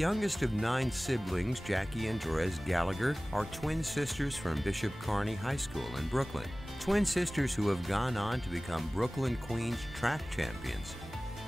The youngest of nine siblings, Jackie and Therese Gallagher, are twin sisters from Bishop Kearney High School in Brooklyn. Twin sisters who have gone on to become Brooklyn Queens track champions.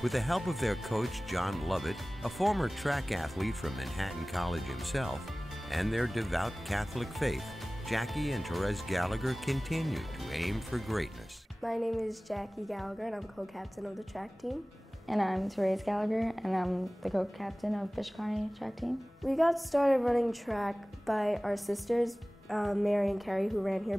With the help of their coach, John Lovett, a former track athlete from Manhattan College himself, and their devout Catholic faith, Jackie and Therese Gallagher continue to aim for greatness. My name is Jackie Gallagher and I'm co-captain of the track team. And I'm Therese Gallagher, and I'm the co-captain of Bishop Kearney track team. We got started running track by our sisters, uh, Mary and Carrie, who ran here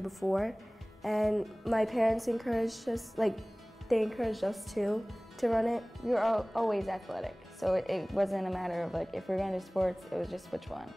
before. And my parents encouraged us, like, they encouraged us too to run it. We were always athletic, so it, it wasn't a matter of like, if we are going to do sports, it was just which one.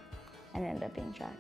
And it ended up being track.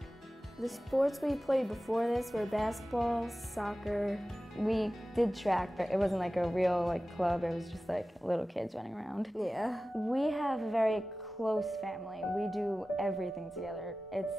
The sports we played before this were basketball, soccer. We did track, but it wasn't like a real like club. It was just like little kids running around. Yeah. We have a very close family. We do everything together. It's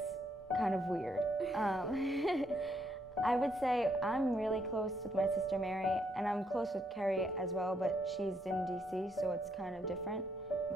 kind of weird. Um, I would say I'm really close with my sister Mary, and I'm close with Carrie as well, but she's in DC, so it's kind of different.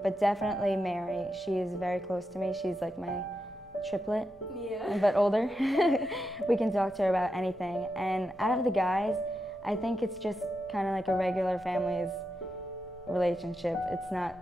But definitely Mary, she is very close to me. She's like my triplet, yeah. but older. we can talk to her about anything. And out of the guys, I think it's just kind of like a regular family's relationship. It's not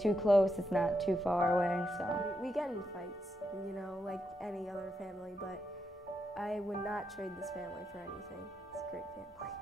too close, it's not too far away, so. We get in fights, you know, like any other family, but I would not trade this family for anything. It's a great family.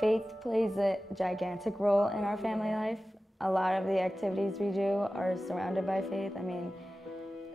Faith plays a gigantic role in our family life. A lot of the activities we do are surrounded by faith. I mean,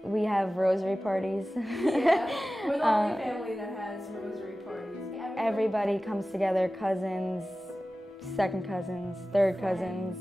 we have rosary parties. yeah, we're the only uh, family that has rosary parties. Everybody comes together, cousins, second cousins, third cousins,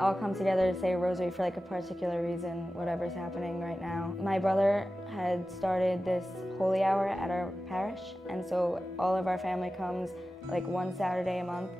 all come together to say a rosary for like a particular reason, whatever's happening right now. My brother had started this holy hour at our parish, and so all of our family comes like one Saturday a month,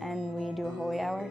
and we do a holy hour.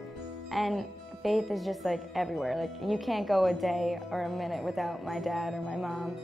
And faith is just like everywhere. Like you can't go a day or a minute without my dad or my mom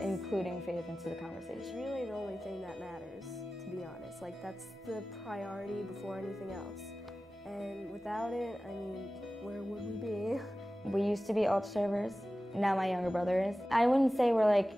including faith into the conversation. It's really the only thing that matters, to be honest. Like that's the priority before anything else. And without it, I mean, where would we be? We used to be altar servers. Now my younger brother is. I wouldn't say we're like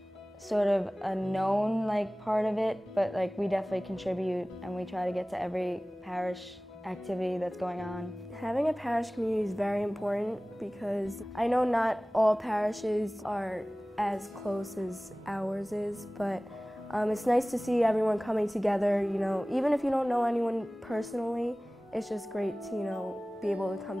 sort of a known like part of it, but like we definitely contribute and we try to get to every parish activity that's going on. Having a parish community is very important because I know not all parishes are as close as ours is, but um, it's nice to see everyone coming together, you know, even if you don't know anyone personally, it's just great to, you know, be able to come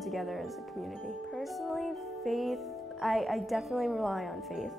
together as a community. Personally, faith, I, I definitely rely on faith.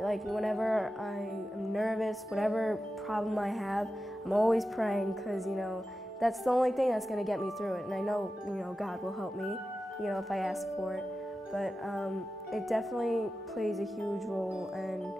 Like whenever I am nervous, whatever problem I have, I'm always praying because, you know, that's the only thing that's going to get me through it. And I know, you know, God will help me, you know, if I ask for it. But um, it definitely plays a huge role, and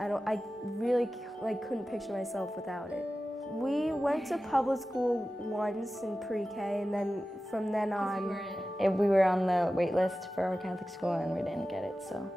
I don't, I really like couldn't picture myself without it. We went to public school once in pre-K, and then from then on, we were, we were on the wait list for our Catholic school, and we didn't get it. So,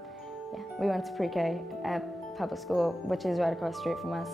yeah, we went to pre-K at public school, which is right across the street from us.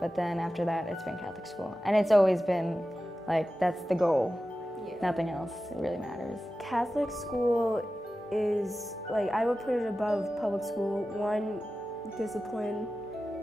But then after that, it's been Catholic school, and it's always been like, that's the goal. Yeah. Nothing else really matters. Catholic school is, like, I would put it above public school. One, discipline.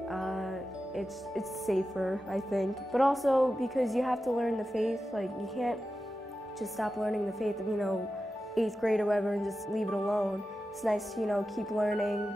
Uh, it's, it's safer, I think. But also because you have to learn the faith, like, you can't just stop learning the faith, Of, you know, eighth grade or whatever and just leave it alone. It's nice to, you know, keep learning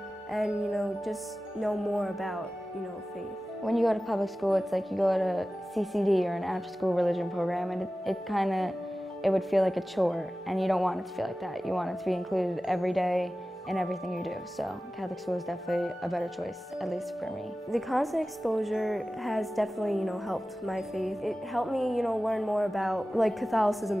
and, you know, just know more about, you know, faith. When you go to public school, it's like you go to CCD or an after-school religion program, and it, it kind of, it would feel like a chore, and you don't want it to feel like that. You want it to be included every day in everything you do. So Catholic school is definitely a better choice, at least for me. The constant exposure has definitely, you know, helped my faith. It helped me, you know, learn more about like Catholicism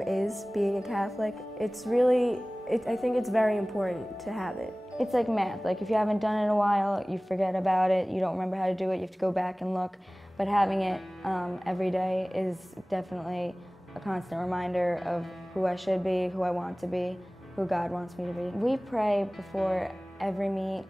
is being a Catholic. It's really, it, I think it's very important to have it. It's like math. Like if you haven't done it in a while, you forget about it, you don't remember how to do it, you have to go back and look. But having it um, every day is definitely a constant reminder of who I should be, who I want to be, who God wants me to be. We pray before every meet,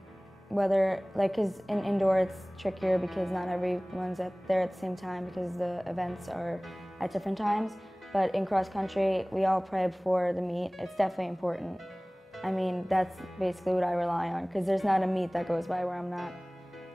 whether, like, because in indoor it's trickier because not everyone's at there at the same time because the events are at different times. But in cross country, we all pray before the meet. It's definitely important I mean, that's basically what I rely on because there's not a meet that goes by where I'm not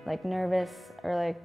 like nervous or like,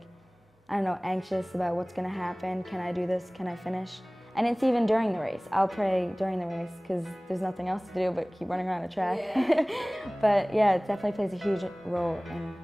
I don't know, anxious about what's gonna happen. Can I do this? Can I finish? And it's even during the race. I'll pray during the race because there's nothing else to do but keep running around a track. Yeah. but yeah, it definitely plays a huge role in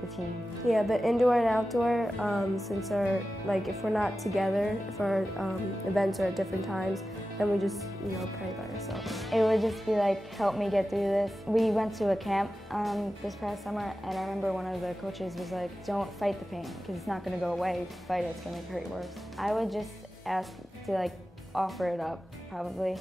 the team. Yeah, but indoor and outdoor, um, since our, like if we're not together, if our um, events are at different times, then we just, you know, pray by ourselves. It would just be like, help me get through this. We went to a camp um, this past summer, and I remember one of the coaches was like, don't fight the pain, because it's not going to go away. If you fight it, it's going to hurt worse. I would just ask to like offer it up, probably.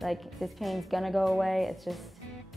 Like, this pain's going to go away. It's just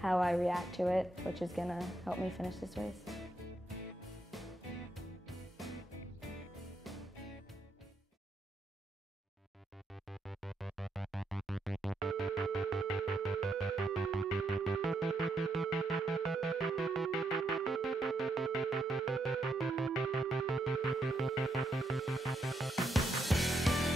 how I react to it, which is going to help me finish this race.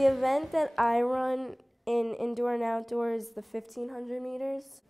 The event that I run in indoor and outdoor is the 1500 meters.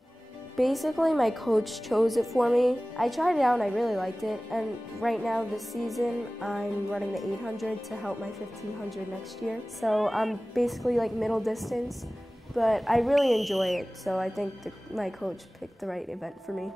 Basically, my coach chose it for me. I tried it out and I really liked it. And right now, this season, I'm running the 800 to help my 1500 next year. So I'm basically like middle distance, but I really enjoy it. So I think the, my coach picked the right event for me.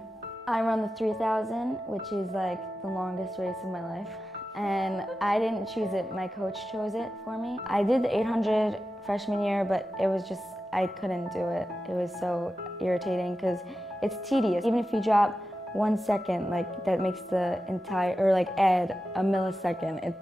I run the 3000, which is like the longest race of my life and I didn't choose it, my coach chose it for me. I did the 800 freshman year, but it was just, I couldn't do it. It was so irritating because it's tedious. Even if you drop one second, like that makes the entire, or like add a millisecond, it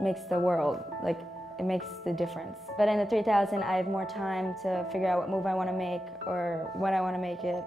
makes the world, like it makes the difference. But in the 3000, I have more time to figure out what move I want to make or when I want to make it.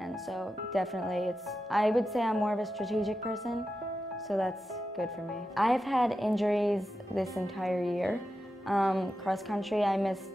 And so definitely it's, I would say I'm more of a strategic person. So that's good for me. I've had injuries this entire year. Um, cross country, I missed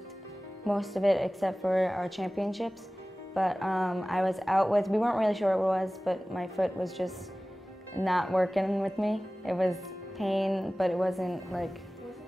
most of it except for our championships. But um, I was out with, we weren't really sure what it was, but my foot was just not working with me. It was pain, but it wasn't like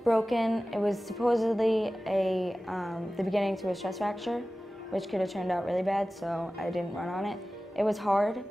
broken. It was supposedly a um, the beginning to a stress fracture, which could have turned out really bad, so I didn't run on it. It was hard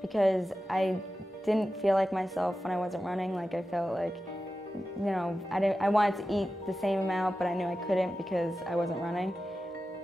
because I didn't feel like myself when I wasn't running. Like I felt like, you know, I, didn't, I wanted to eat the same amount, but I knew I couldn't because I wasn't running.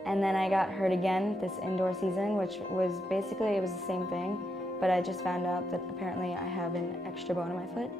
And then I got hurt again this indoor season, which was basically, it was the same thing, but I just found out that apparently I have an extra bone in my foot.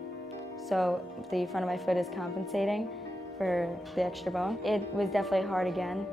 So the front of my foot is compensating for the extra bone. It was definitely hard again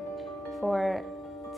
for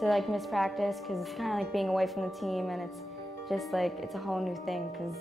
to like miss practice because it's kind of like being away from the team and it's just like it's a whole new thing because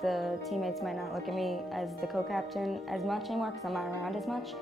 the teammates might not look at me as the co-captain as much anymore because I'm not around as much.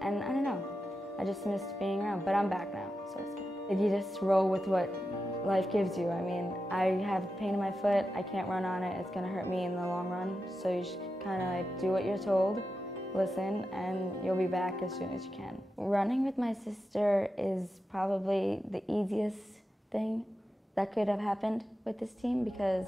And I don't know, I just missed being around, but I'm back now, so it's good. You just roll with what life gives you. I mean, I have pain in my foot, I can't run on it, it's gonna hurt me in the long run. So you just kind of like do what you're told, listen, and you'll be back as soon as you can. Running with my sister is probably the easiest thing that could have happened with this team because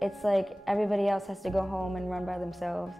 it's like everybody else has to go home and run by themselves.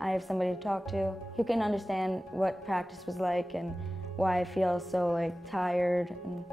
I have somebody to talk to who can understand what practice was like and why I feel so like tired and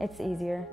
it's easier.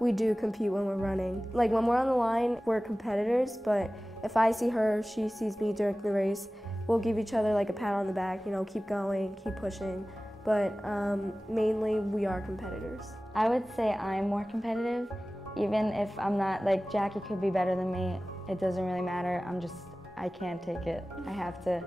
We do compete when we're running. Like when we're on the line, we're competitors, but if I see her, she sees me during the race, we'll give each other like a pat on the back, you know, keep going, keep pushing. But um, mainly we are competitors. I would say I'm more competitive even if I'm not, like Jackie could be better than me, it doesn't really matter. I'm just, I can't take it. I have to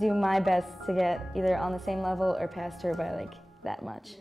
do my best to get either on the same level or past her by like that much.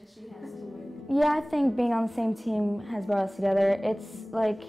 Yeah, I think being on the same team has brought us together. It's like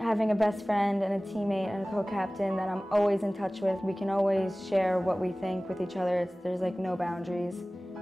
having a best friend and a teammate and a co-captain that I'm always in touch with. We can always share what we think with each other. It's, there's like no boundaries.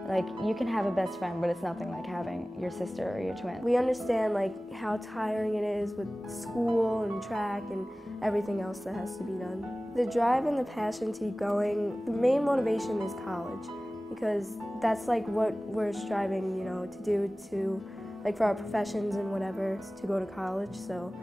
Like you can have a best friend, but it's nothing like having your sister or your twin. We understand like how tiring it is with school and track and everything else that has to be done. The drive and the passion to keep going, the main motivation is college. because that's like what we're striving, you know, to do to like for our professions and whatever to go to college. So,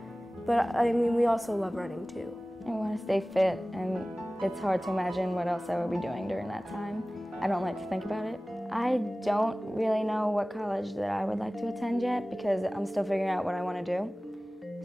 but I mean, we also love running too. I want to stay fit, and it's hard to imagine what else I would be doing during that time. I don't like to think about it. I don't really know what college that I would like to attend yet because I'm still figuring out what I want to do.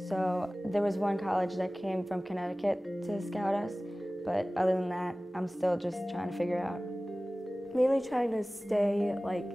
So there was one college that came from Connecticut to scout us, but other than that, I'm still just trying to figure out. Mainly trying to stay like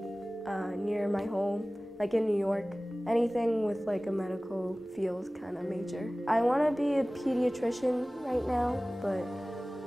uh, near my home, like in New York. Anything with like a medical field kind of major. I want to be a pediatrician right now, but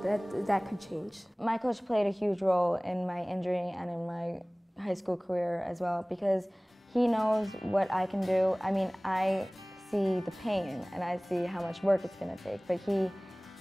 that that could change. My coach played a huge role in my injury and in my high school career as well because he knows what I can do. I mean, I see the pain and I see how much work it's going to take, but he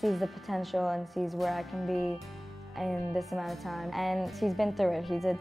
sees the potential and sees where I can be in this amount of time. And he's been through it. He's a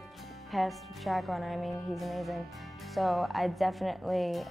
past track runner. I mean, he's amazing. So I definitely,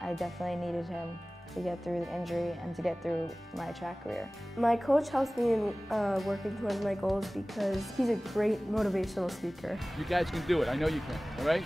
I definitely needed him to get through the injury and to get through my track career. My coach helps me in uh, working towards my goals because he's a great motivational speaker. You guys can do it. I know you can. All right,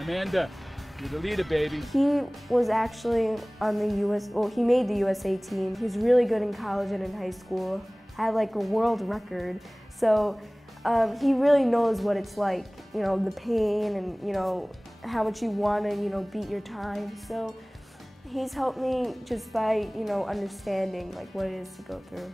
Amanda. You're the leader, baby. He was actually on the US, well, he made the USA team. He was really good in college and in high school, had like a world record. So um, he really knows what it's like, you know, the pain and, you know, how much you want to, you know, beat your time. So he's helped me just by, you know, understanding like what it is to go through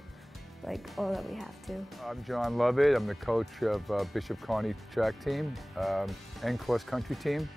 like all that we have to. I'm John Lovett. I'm the coach of uh, Bishop Kearney track team um, and cross country team.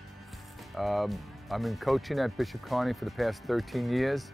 Um, I've been coaching at Bishop Kearney for the past 13 years.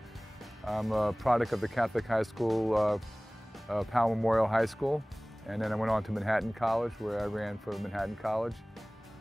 I'm a product of the Catholic High School, uh, uh, Power Memorial High School. And then I went on to Manhattan College where I ran for Manhattan College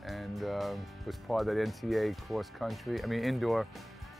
and um, was part of that NCAA cross country, I mean indoor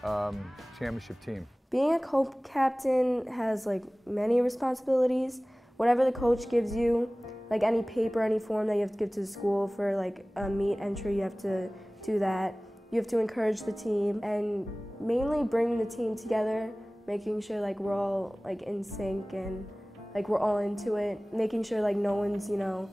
um, championship team. Being a co-captain has like many responsibilities. Whatever the coach gives you, like any paper, any form that you have to give to the school for like a meet entry, you have to do that. You have to encourage the team and mainly bring the team together, making sure like we're all like in sync and like we're all into it, making sure like no one's, you know,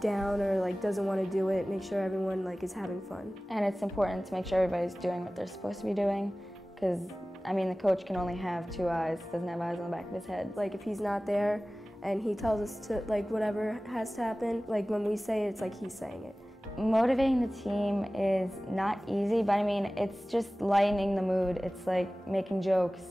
down or like doesn't want to do it, make sure everyone like is having fun. And it's important to make sure everybody's doing what they're supposed to be doing because I mean the coach can only have two eyes, doesn't have eyes on the back of his head. Like if he's not there and he tells us to like whatever has to happen, like when we say it, it's like he's saying it. Motivating the team is not easy, but I mean, it's just lightening the mood. It's like making jokes,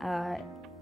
uh,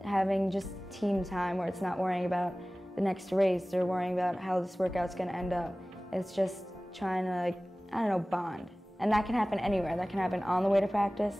having just team time where it's not worrying about the next race They're worrying about how this workout's gonna end up. It's just trying to like, I don't know, bond. And that can happen anywhere. That can happen on the way to practice,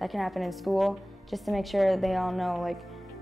that can happen in school, just to make sure they all know like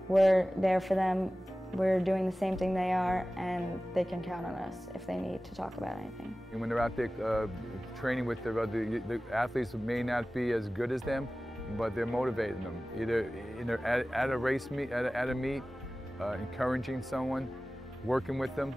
we're there for them we're doing the same thing they are, and they can count on us if they need to talk about anything. And when they're out there uh, training with the, the, the, athletes may not be as good as them, but they're motivating them, either, either at, at a race meet, at a, at a meet, uh, encouraging someone, working with them,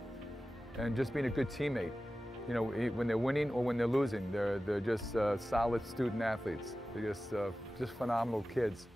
and just being a good teammate. You know, when they're winning or when they're losing, they're, they're just uh, solid student athletes. They're just, uh, just phenomenal kids.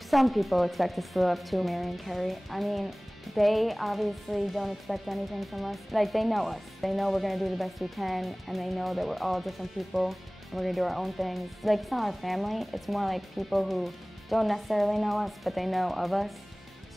Some people expect us to live up to Mary and Kerry. I mean, they obviously don't expect anything from us. Like, they know us. They know we're going to do the best we can, and they know that we're all different people, and we're going to do our own things. Like, it's not our family. It's more like people who don't necessarily know us, but they know of us.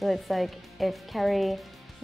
So it's like, if Kerry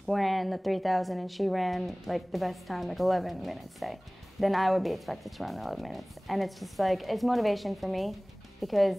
ran the 3,000 and she ran, like, the best time, like 11 minutes, say, then I would be expected to run 11 minutes. And it's just like, it's motivation for me, because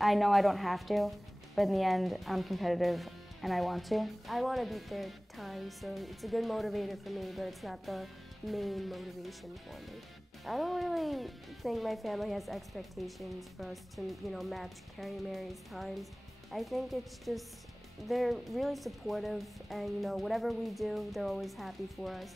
I know I don't have to, but in the end, I'm competitive and I want to. I want to beat their time, so it's a good motivator for me, but it's not the main motivation for me. I don't really think my family has expectations for us to, you know, match Carrie Mary's times. I think it's just they're really supportive, and you know, whatever we do, they're always happy for us,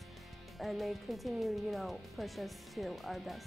and they continue, you know, push us to our best.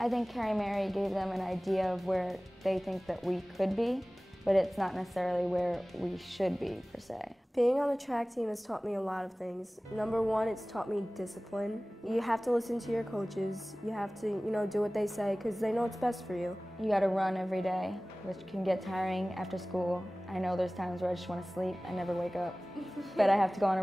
I think Carrie Mary gave them an idea of where they think that we could be, but it's not necessarily where we should be per se. Being on the track team has taught me a lot of things. Number one, it's taught me discipline. You have to listen to your coaches. You have to, you know, do what they say because they know what's best for you. You got to run every day, which can get tiring after school. I know there's times where I just want to sleep I never wake up, but I have to go on a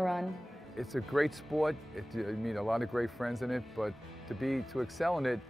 run. it's a great sport. It, you meet a lot of great friends in it, but to be to excel in it,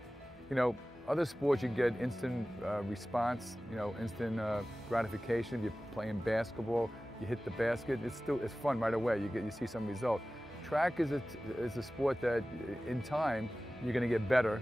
you know, other sports you get instant uh, response, you know, instant uh, gratification. If you're playing basketball, you hit the basket, it's still it's fun right away. You get you see some result. Track is a is a sport that in time you're going to get better,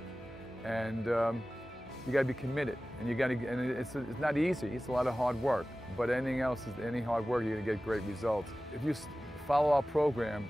and um, you got to be committed, and you got to and it's it's not easy. It's a lot of hard work, but anything else is any hard work you're going to get great results. If you follow our program,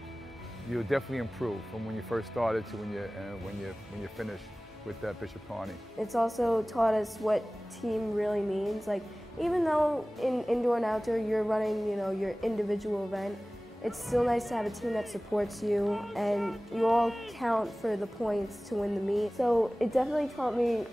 you'll definitely improve from when you first started to when you uh, when you when you finish with that Bishop Kearney. It's also taught us what team really means. Like even though in indoor and outdoor you're running, you know, your individual event, it's still nice to have a team that supports you and you all count for the points to win the meet. So it definitely taught me,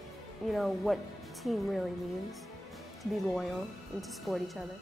you know, what team really means, to be loyal and to support each other.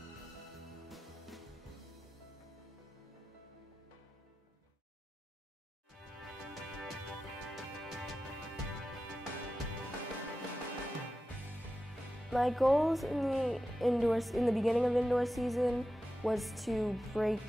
My goals in the indoors in the beginning of indoor season was to break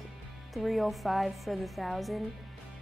305 for the thousand.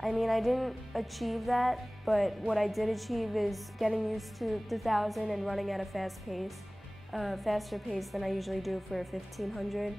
I mean, I didn't achieve that, but what I did achieve is getting used to the thousand and running at a fast pace, a faster pace than I usually do for a 1500.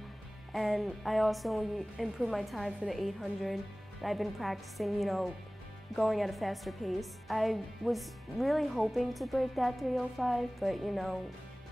And I also improved my time for the 800. I've been practicing, you know, going at a faster pace. I was really hoping to break that 305, but you know,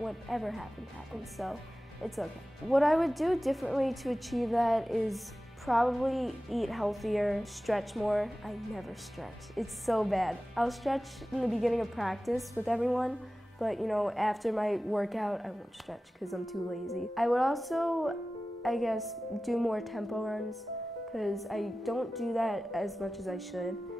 whatever happened happened, so it's okay. What I would do differently to achieve that is probably eat healthier, stretch more. I never stretch. It's so bad. I'll stretch in the beginning of practice with everyone, but you know, after my workout, I won't stretch because I'm too lazy. I would also, I guess, do more tempo runs because I don't do that as much as I should.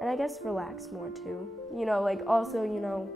And I guess relax more too. You know, like also, you know,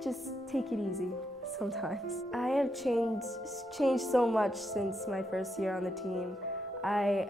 just take it easy sometimes. I have changed changed so much since my first year on the team. I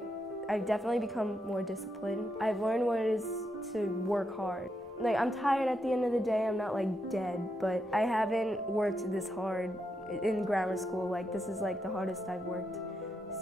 I've definitely become more disciplined. I've learned what it is to work hard. Like I'm tired at the end of the day. I'm not like dead, but I haven't worked this hard in grammar school. Like this is like the hardest I've worked.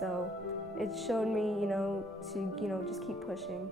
So it showed me, you know, to you know just keep pushing.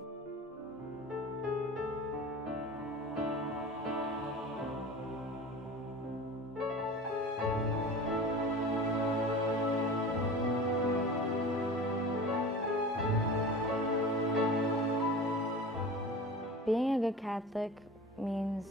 Catholic means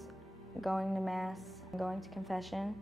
going to Mass, going to confession,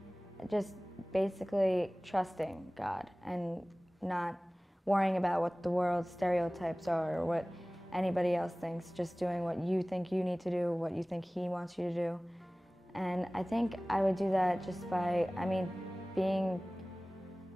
just basically trusting God and not worrying about what the world's stereotypes are or what anybody else thinks, just doing what you think you need to do, what you think He wants you to do. And I think I would do that just by, I mean, being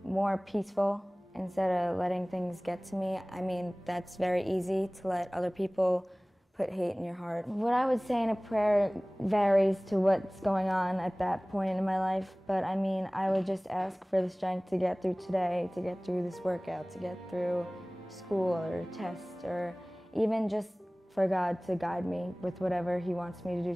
more peaceful instead of letting things get to me. I mean, that's very easy to let other people put hate in your heart. What I would say in a prayer varies to what's going on at that point in my life, but I mean, I would just ask for the strength to get through today, to get through this workout, to get through school or test, or even just for God to guide me with whatever He wants me to do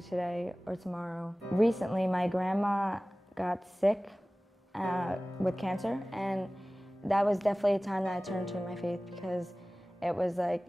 today or tomorrow. Recently, my grandma got sick uh, with cancer, and that was definitely a time that I turned to my faith because it was like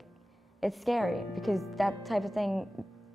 it's scary because that type of thing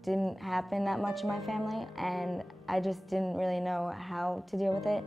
didn't happen that much in my family and I just didn't really know how to deal with it.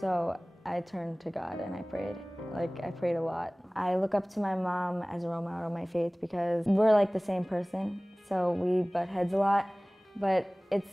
So I turned to God and I prayed. Like I prayed a lot. I look up to my mom as a role model of my faith because we're like the same person. So we butt heads a lot, but it's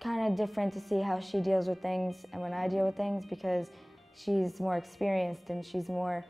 kind of different to see how she deals with things and when I deal with things because she's more experienced and she's more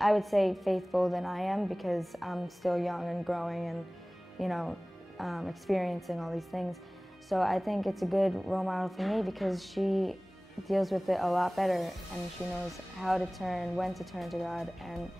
I would say faithful than I am because I'm still young and growing and, you know, um, experiencing all these things. So I think it's a good role model for me because she deals with it a lot better and she knows how to turn, when to turn to God, and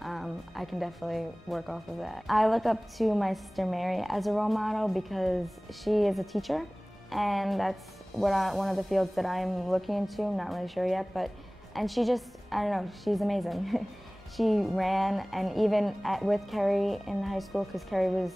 um, I can definitely work off of that. I look up to my sister Mary as a role model because she is a teacher and that's what I, one of the fields that I'm looking into. I'm not really sure yet, but and she just, I don't know, she's amazing. she ran and even at, with Kerry in high school because Kerry was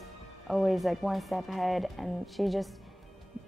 always like one step ahead and she just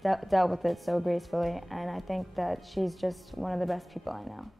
de dealt with it so gracefully and I think that she's just one of the best people I know.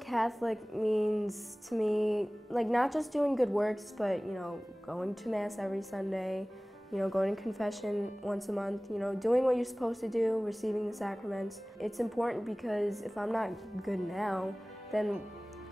Catholic means to me, like, not just doing good works, but, you know, going to Mass every Sunday, you know, going to confession once a month, you know, doing what you're supposed to do, receiving the sacraments. It's important because if I'm not good now, then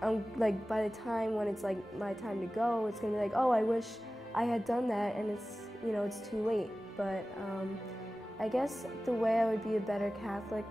I'm like by the time when it's like my time to go, it's gonna be like, oh, I wish I had done that, and it's you know it's too late. But um, I guess the way I would be a better Catholic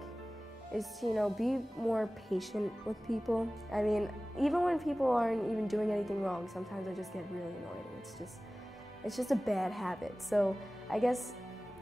is to you know be more patient with people. I mean, even when people aren't even doing anything wrong, sometimes I just get really annoyed. It's just it's just a bad habit. So I guess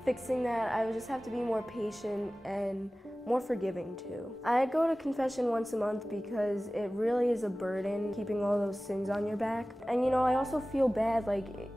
fixing that, I would just have to be more patient and more forgiving too. I go to confession once a month because it really is a burden keeping all those sins on your back. And you know, I also feel bad like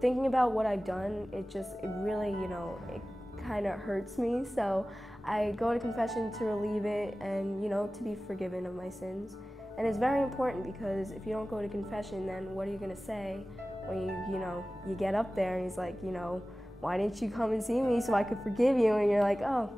thinking about what I've done, it just it really, you know, it kind of hurts me. So I go to confession to relieve it and, you know, to be forgiven of my sins. And it's very important because if you don't go to confession, then what are you going to say when you, you know, you get up there and he's like, you know, why didn't you come and see me so I could forgive you? And you're like, oh,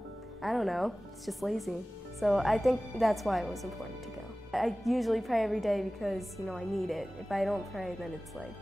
I don't know, it's just lazy. So I think that's why it was important to go. I usually pray every day because, you know, I need it. If I don't pray, then it's like,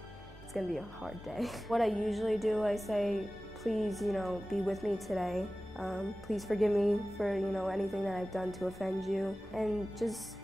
it's gonna be a hard day. what I usually do, I say, please, you know, be with me today. Um, please forgive me for, you know, anything that I've done to offend you. And just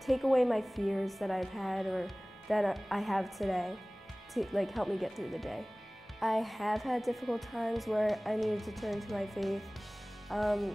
take away my fears that I've had or that I have today to, like, help me get through the day. I have had difficult times where I needed to turn to my faith um,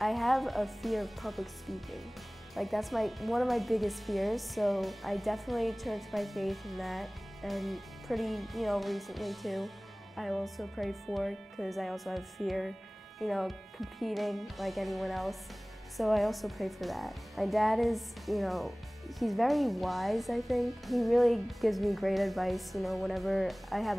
I have a fear of public speaking. Like that's my one of my biggest fears. So I definitely turned to my faith in that, and pretty you know recently too. I also pray for because I also have fear, you know, competing like anyone else. So I also pray for that. My dad is, you know, he's very wise, I think. He really gives me great advice, you know, whenever I have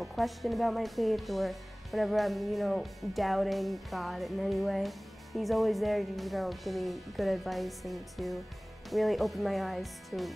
a question about my faith or whenever I'm, you know, doubting God in any way. He's always there to, you know, give me good advice and to really open my eyes to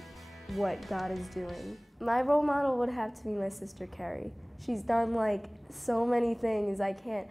what God is doing. My role model would have to be my sister Carrie. She's done like so many things. I can't.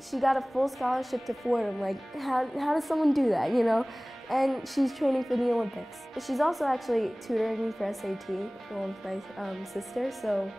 She got a full scholarship to Fordham. Like, how, how does someone do that, you know? And she's training for the Olympics. She's also actually tutoring me for SAT along with my um, sister. So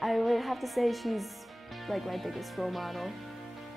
I would have to say she's like my biggest role model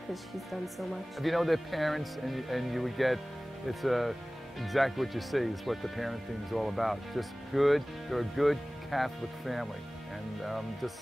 because she's done so much. If you know their parents and, and you would get, it's uh, exactly what you see is what the parenting is all about. Just good, they're a good Catholic family and I'm um, just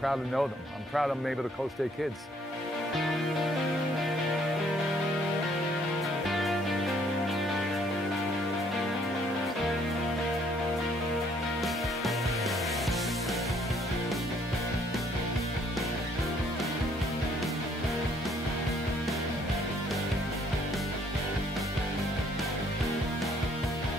proud to know them. I'm proud I'm able to coach their kids.